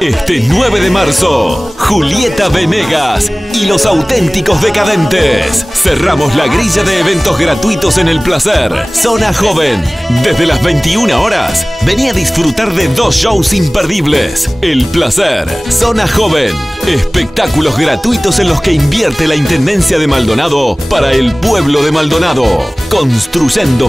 Este 9 de marzo, Julieta Venegas y los auténticos decadentes. Cerramos la grilla de eventos gratuitos en el placer. Zona Joven. Desde las 21 horas, vení a disfrutar de dos shows imperdibles. El placer. Zona Joven. Espectáculos gratuitos en los que invierte la Intendencia de Maldonado para el pueblo de Maldonado. Construyendo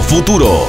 futuro.